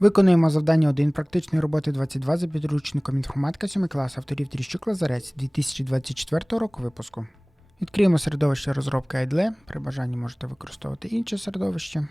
Виконуємо завдання 1 практичної роботи 22 за підручником інформатика 7 клас авторів Тріщук Лазарець 2024 року випуску. Відкриємо середовище розробки IDLE. При бажанні можете використовувати інше середовище.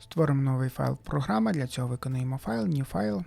Створимо новий файл програма. Для цього виконуємо файл, new file.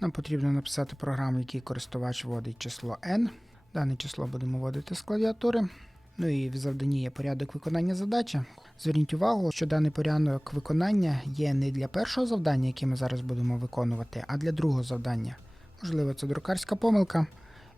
Нам потрібно написати програму, в якій користувач вводить число n. Дане число будемо вводити з клавіатури. Ну і в завданні є порядок виконання задачі. Зверніть увагу, що даний порядок виконання є не для першого завдання, яке ми зараз будемо виконувати, а для другого завдання. Можливо, це друкарська помилка,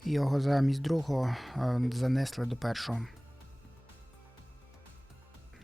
його замість другого е, занесли до першого.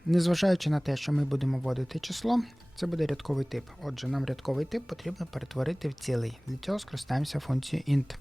Незважаючи на те, що ми будемо вводити число, це буде рядковий тип. Отже, нам рядковий тип потрібно перетворити в цілий. Для цього скористаємося функцією int.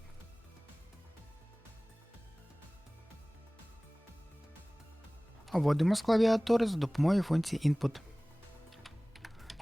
Вводимо з клавіатури за допомогою функції input.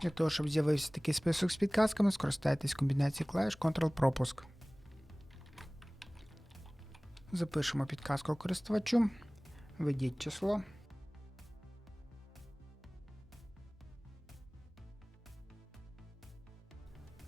Для того, щоб з'явився такий список з підказками, скористайтесь комбінацією клавіш Ctrl-пропуск. Запишемо підказку користувачу. Введіть число.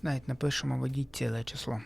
Навіть напишемо введіть ціле число.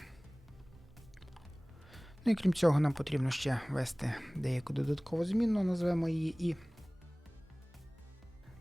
Ну і крім цього, нам потрібно ще ввести деяку додаткову зміну, назвемо її і.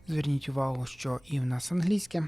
Зверніть увагу, що і в нас англійське,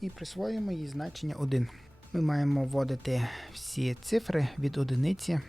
і присвоїмо їй значення 1. Ми маємо вводити всі цифри від одиниці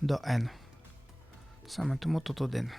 до n. Саме тому тут 1.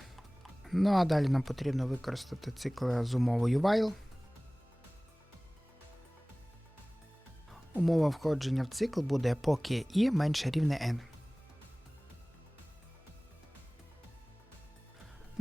Ну а далі нам потрібно використати цикл з умовою while. Умова входження в цикл буде поки і менше рівне n.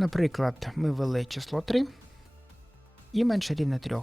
Наприклад, ми ввели число 3 і менше рівне 3.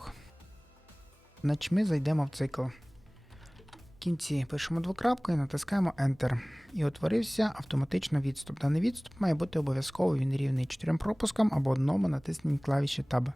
Значить ми зайдемо в цикл. В кінці пишемо двокрапку і натискаємо Enter. І утворився автоматично відступ. Даний відступ має бути обов'язково він рівний 4 пропускам або одному натисненні клавіші Tab.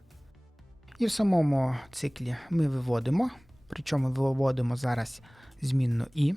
І в самому циклі ми виводимо, причому виводимо зараз змінну і.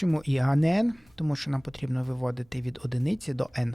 Чому і а не n? Тому що нам потрібно виводити від одиниці до n.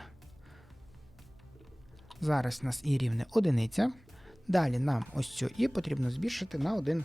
Зараз у нас і рівне одиниця. Далі нам ось цю і потрібно збільшити на 1.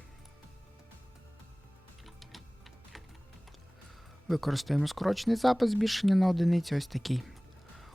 Використаємо скорочений запис збільшення на одиницю ось такий.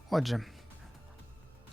Отже,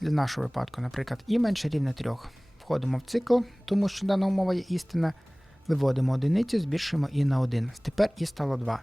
для нашого випадку, наприклад, і менше рівне 3. Входимо в цикл, тому що дана умова є істина. Виводимо одиницю, збільшуємо і на 1. Тепер і стало 2.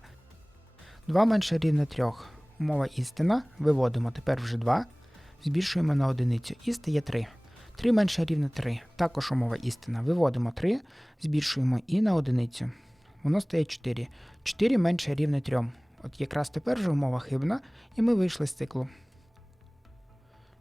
2 менше рівне 3. Умова істина. Виводимо тепер вже 2. Збільшуємо на одиницю і стає 3. 3 менше рівне 3. Також умова істина. Виводимо 3, збільшуємо і на одиницю. Воно стає 4. 4 менше рівне 3. От якраз тепер вже умова хибна, і ми вийшли з циклу.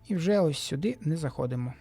І вже ось сюди не заходимо.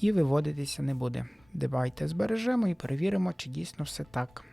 І виводитися не буде. Давайте збережемо і перевіримо, чи дійсно все так.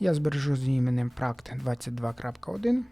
Я збережу з іменем Pract 22.1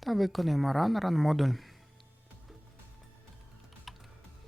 та виконуємо run run модуль.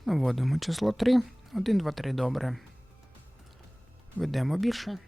Вводимо число 3. 1, 2, 3, добре. Ведемо більше.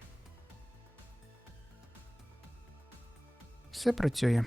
Все працює.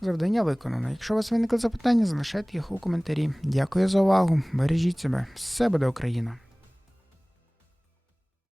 Завдання виконано. Якщо у вас виникли запитання, залишайте їх у коментарі. Дякую за увагу. Бережіть себе. Все буде Україна!